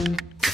Uh-oh. What?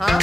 Uh,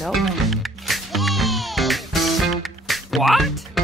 no. What?